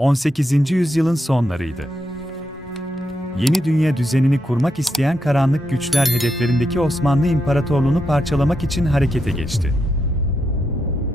18. yüzyılın sonlarıydı. Yeni dünya düzenini kurmak isteyen karanlık güçler hedeflerindeki Osmanlı İmparatorluğunu parçalamak için harekete geçti.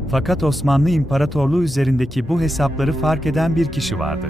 Fakat Osmanlı İmparatorluğu üzerindeki bu hesapları fark eden bir kişi vardı.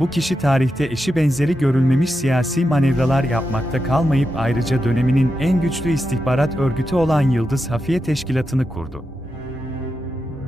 Bu kişi tarihte eşi benzeri görülmemiş siyasi manevralar yapmakta kalmayıp ayrıca döneminin en güçlü istihbarat örgütü olan Yıldız Hafiye Teşkilatı'nı kurdu.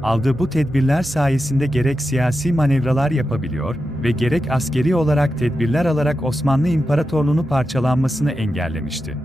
Aldığı bu tedbirler sayesinde gerek siyasi manevralar yapabiliyor ve gerek askeri olarak tedbirler alarak Osmanlı İmparatorluğunu parçalanmasını engellemişti.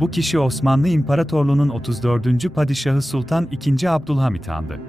Bu kişi Osmanlı İmparatorluğu'nun 34. Padişahı Sultan II. Abdülhamit Han'dı.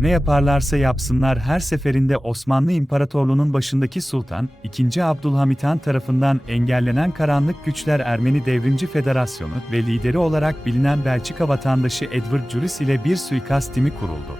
Ne yaparlarsa yapsınlar her seferinde Osmanlı İmparatorluğu'nun başındaki Sultan II. Abdülhamit Han tarafından engellenen karanlık güçler Ermeni Devrimci Federasyonu ve lideri olarak bilinen Belçika vatandaşı Edward Julius ile bir suikast timi kuruldu.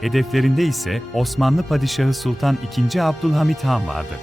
Hedeflerinde ise Osmanlı Padişahı Sultan II. Abdülhamit Han vardı.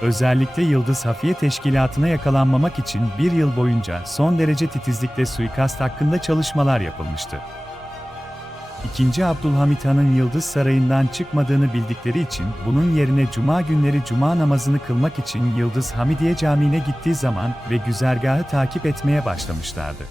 Özellikle Yıldız Hafiye Teşkilatı'na yakalanmamak için bir yıl boyunca son derece titizlikle suikast hakkında çalışmalar yapılmıştı. İkinci Abdülhamit Han'ın Yıldız Sarayı'ndan çıkmadığını bildikleri için bunun yerine cuma günleri cuma namazını kılmak için Yıldız Hamidiye Camii'ne gittiği zaman ve güzergahı takip etmeye başlamışlardı.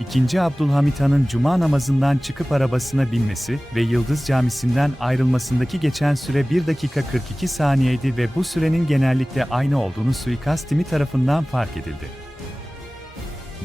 İkinci Abdülhamit Han'ın cuma namazından çıkıp arabasına binmesi ve Yıldız Camisi'nden ayrılmasındaki geçen süre 1 dakika 42 saniyeydi ve bu sürenin genellikle aynı olduğunu suikast timi tarafından fark edildi.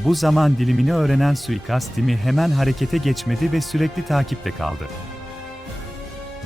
Bu zaman dilimini öğrenen suikast timi hemen harekete geçmedi ve sürekli takipte kaldı.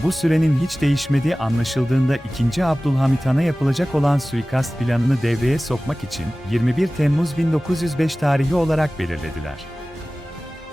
Bu sürenin hiç değişmediği anlaşıldığında 2. Abdülhamit Han'a yapılacak olan suikast planını devreye sokmak için 21 Temmuz 1905 tarihi olarak belirlediler.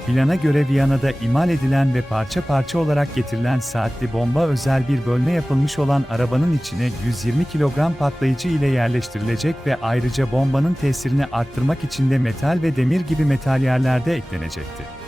Plana göre Viyana'da imal edilen ve parça parça olarak getirilen saatli bomba özel bir bölme yapılmış olan arabanın içine 120 kilogram patlayıcı ile yerleştirilecek ve ayrıca bombanın tesirini arttırmak için de metal ve demir gibi metalyerlerde eklenecekti.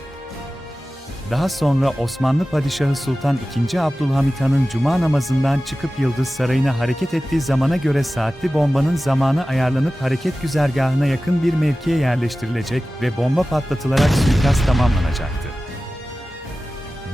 Daha sonra Osmanlı Padişahı Sultan II. Abdülhamit Han'ın cuma namazından çıkıp Yıldız Sarayı'na hareket ettiği zamana göre saatli bombanın zamanı ayarlanıp hareket güzergahına yakın bir mevkiye yerleştirilecek ve bomba patlatılarak suikast tamamlanacaktı.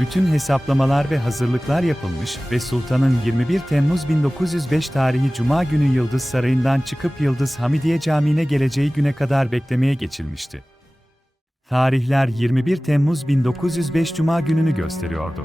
Bütün hesaplamalar ve hazırlıklar yapılmış ve Sultan'ın 21 Temmuz 1905 tarihi Cuma günü Yıldız Sarayı'ndan çıkıp Yıldız Hamidiye Camii'ne geleceği güne kadar beklemeye geçilmişti. Tarihler 21 Temmuz 1905 Cuma gününü gösteriyordu.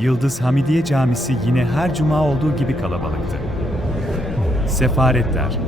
Yıldız Hamidiye Camisi yine her cuma olduğu gibi kalabalıktı. Sefaretler,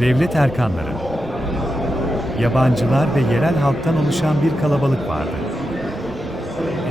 devlet erkanları, yabancılar ve yerel halktan oluşan bir kalabalık vardı.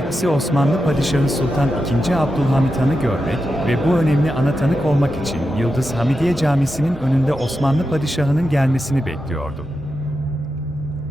Hepsi Osmanlı Padişahı Sultan II. Abdülhamit Han'ı görmek ve bu önemli ana tanık olmak için Yıldız Hamidiye Camisi'nin önünde Osmanlı Padişahı'nın gelmesini bekliyordu.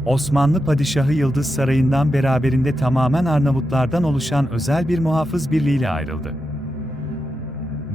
Osmanlı Padişahı Yıldız Sarayı'ndan beraberinde tamamen Arnavutlardan oluşan özel bir muhafız birliğiyle ayrıldı.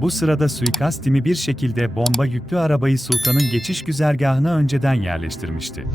Bu sırada suikast timi bir şekilde bomba yüklü arabayı sultanın geçiş güzergahına önceden yerleştirmişti.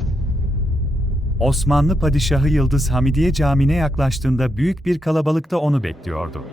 Osmanlı Padişahı Yıldız Hamidiye Camii'ne yaklaştığında büyük bir kalabalık da onu bekliyordu.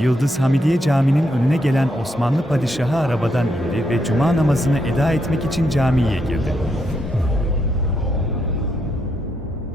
Yıldız Hamidiye Camii'nin önüne gelen Osmanlı Padişahı arabadan indi ve cuma namazını eda etmek için camiye girdi.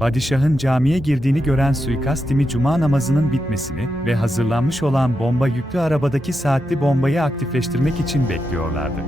Padişahın camiye girdiğini gören suikast timi cuma namazının bitmesini ve hazırlanmış olan bomba yüklü arabadaki saatli bombayı aktifleştirmek için bekliyorlardı.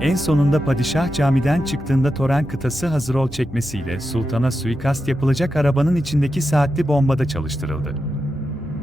En sonunda padişah camiden çıktığında Toren kıtası hazır ol çekmesiyle sultana suikast yapılacak arabanın içindeki saatli bombada çalıştırıldı.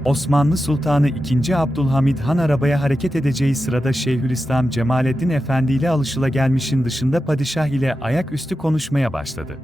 Osmanlı Sultanı II. Abdülhamid Han arabaya hareket edeceği sırada Şeyhülislam Cemalettin Efendi ile alışılagelmişin dışında padişah ile ayaküstü konuşmaya başladı.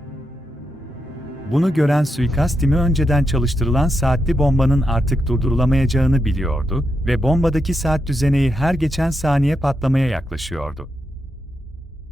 Bunu gören suikast timi önceden çalıştırılan saatli bombanın artık durdurulamayacağını biliyordu ve bombadaki saat düzeneği her geçen saniye patlamaya yaklaşıyordu.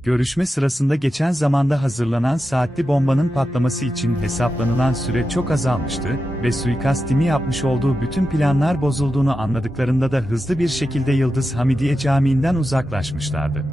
Görüşme sırasında geçen zamanda hazırlanan saatli bombanın patlaması için hesaplanılan süre çok azalmıştı ve suikast timi yapmış olduğu bütün planlar bozulduğunu anladıklarında da hızlı bir şekilde Yıldız Hamidiye Camii'nden uzaklaşmışlardı.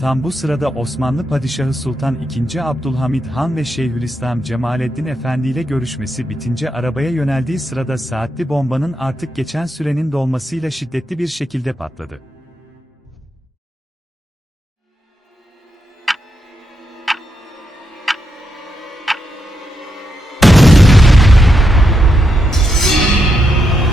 Tam bu sırada Osmanlı Padişahı Sultan II. Abdülhamid Han ve Şeyhülislam Cemalettin Efendi ile görüşmesi bitince arabaya yöneldiği sırada saatli bombanın artık geçen sürenin dolmasıyla şiddetli bir şekilde patladı.